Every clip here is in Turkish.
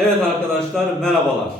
Evet arkadaşlar merhabalar.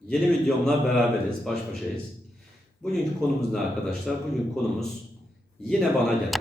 Yeni videomla beraberiz, baş başayız. Bugünkü konumuz ne arkadaşlar? Bugün konumuz yine bana gelen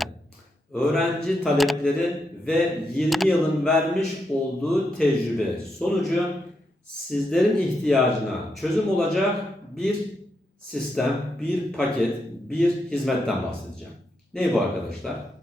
öğrenci talepleri ve 20 yılın vermiş olduğu tecrübe sonucu sizlerin ihtiyacına çözüm olacak bir sistem, bir paket, bir hizmetten bahsedeceğim. Ne bu arkadaşlar?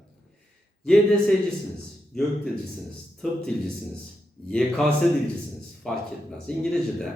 YDS'cisiniz, gök dilcisiniz, tıp dilcisiniz, YKS dilcisiniz fark etmez. İngilizce'de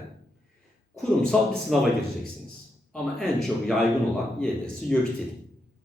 kurumsal bir sınava gireceksiniz. Ama en çok yaygın olan YDS gök dil.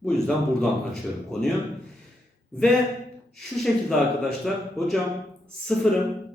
Bu yüzden buradan açıyorum konuyu. Ve şu şekilde arkadaşlar, hocam sıfırım,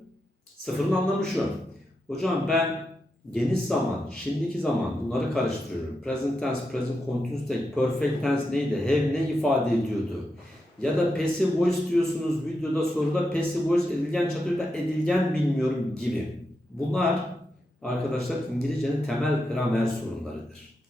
sıfırın anlamı şu. Hocam ben geniş zaman, şimdiki zaman bunları karıştırıyorum. Present tense, present continuous tense, perfect tense neydi? Have ne ifade ediyordu? Ya da passive voice diyorsunuz videoda soruda passive voice edilgen çatıyor da edilgen bilmiyorum gibi. Bunlar arkadaşlar İngilizcenin temel gramer sorunlarıdır.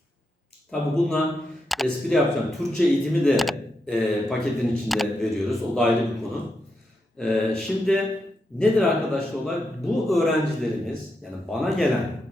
Tabi bununla espri yapacağım. Türkçe eğitimi de e, paketin içinde veriyoruz. O da ayrı bir konu. E, şimdi nedir arkadaşlar olay? Bu öğrencilerimiz yani bana gelen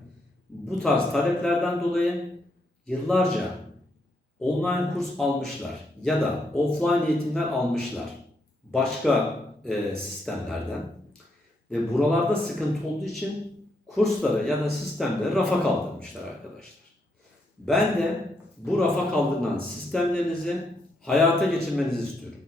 bu tarz taleplerden dolayı yıllarca online kurs almışlar ya da offline eğitimler almışlar başka e, sistemlerden ve buralarda sıkıntı olduğu için kursları ya da sistemleri rafa kaldırmışlar arkadaşlar. Ben de bu rafa kaldırılan sistemlerinizi hayata geçirmenizi istiyorum.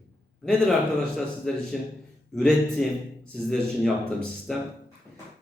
Nedir arkadaşlar sizler için ürettiğim, sizler için yaptığım sistem?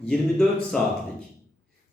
24 saatlik,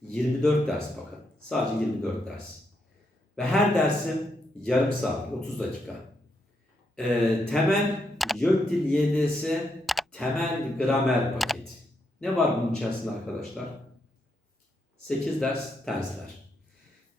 24 ders bakın. Sadece 24 ders. Ve her dersim yarım saat, 30 dakika. Ee, temel YÖKDİL YDS temel gramer paketi. Ne var bunun içerisinde arkadaşlar? 8 ders tensler.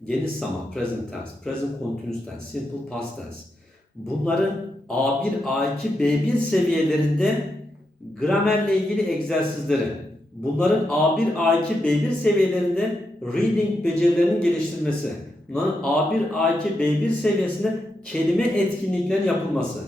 Geniş zaman, present tense, present continuous tense, simple past tense. Bunların A1, A2, B1 seviyelerinde gramerle ilgili egzersizleri. Bunların A1, A2, B1 seviyelerinde reading becerilerinin geliştirilmesi. Bunların A1, A2, B1 seviyesinde kelime etkinliklerin yapılması.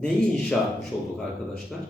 Neyi inşa etmiş olduk arkadaşlar?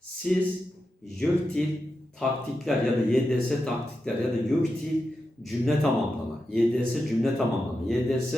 Siz YÖKDİL taktikler ya da YDS taktikler ya da YÖKDİL cümle tamamlama, YDS cümle tamamlama, YDS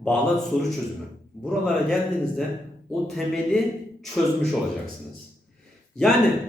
bağlat soru çözümü. Buralara geldiğinizde o temeli çözmüş olacaksınız. Yani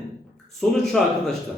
sonuç şu arkadaşlar.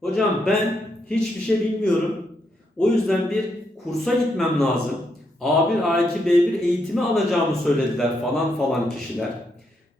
Hocam ben hiçbir şey bilmiyorum. O yüzden bir kursa gitmem lazım. A1, A2, B1 eğitimi alacağımı söylediler falan falan kişiler.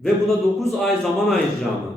Ve buna 9 ay zaman ayıracağımı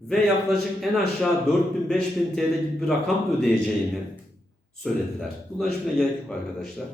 ve yaklaşık en aşağı 4000-5000 TL gibi bir rakam ödeyeceğimi söylediler. Buna hiçbirine gerek yok arkadaşlar.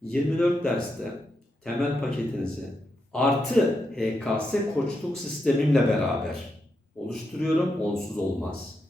24 derste temel paketinizi artı HKS koçluk sistemimle beraber oluşturuyorum. Onsuz olmaz.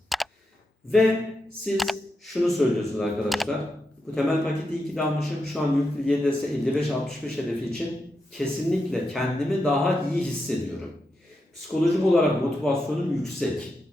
Ve siz şunu söylüyorsunuz arkadaşlar. Bu temel paketi iyi ki de almışım. Şu an yüklü YDS 55-65 hedefi için kesinlikle kendimi daha iyi hissediyorum. Psikolojik olarak motivasyonum yüksek.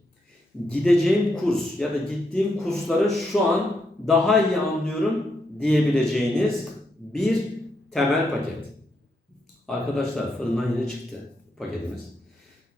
Gideceğim kurs ya da gittiğim kursları şu an daha iyi anlıyorum diyebileceğiniz bir temel paket. Arkadaşlar fırından yeni çıktı paketimiz.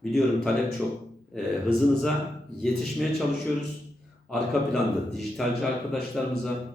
Biliyorum talep çok. Ee, hızınıza yetişmeye çalışıyoruz. Arka planda dijitalci arkadaşlarımıza,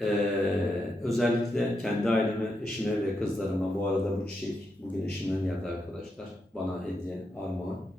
ee, özellikle kendi aileme, eşime ve kızlarıma bu arada bu çiçek bugün eşimden geldi arkadaşlar. Bana hediye, armağan.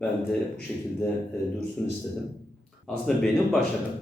Ben de bu şekilde e, dursun istedim. Aslında benim başarım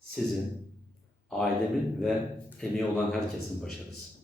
sizin, ailemin ve emeği olan herkesin başarısı.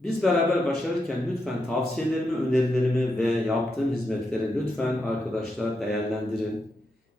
Biz beraber başarırken lütfen tavsiyelerimi, önerilerimi ve yaptığım hizmetleri lütfen arkadaşlar değerlendirin,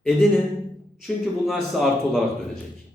edinin. Çünkü bunlar size artı olarak dönecek.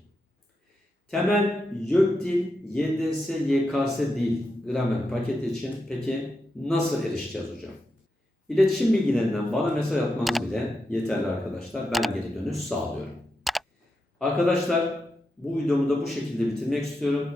Temel YÖK dil, YDS, YKS dil gramer paketi için peki nasıl erişeceğiz hocam? İletişim bilgilerinden bana mesaj atmanız bile yeterli arkadaşlar. Ben geri dönüş sağlıyorum. Arkadaşlar bu videomu da bu şekilde bitirmek istiyorum.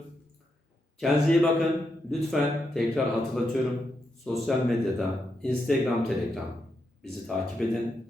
Kendinize iyi bakın. Lütfen tekrar hatırlatıyorum. Sosyal medyada Instagram, Telegram bizi takip edin.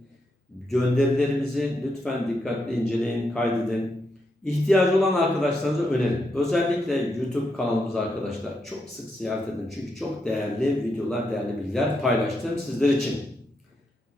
Gönderilerimizi lütfen dikkatli inceleyin, kaydedin. İhtiyacı olan arkadaşlarınıza önerin. Özellikle YouTube kanalımız arkadaşlar çok sık ziyaret edin. Çünkü çok değerli videolar, değerli bilgiler paylaştım sizler için.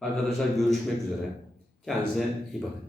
Arkadaşlar görüşmek üzere. Kendinize iyi bakın.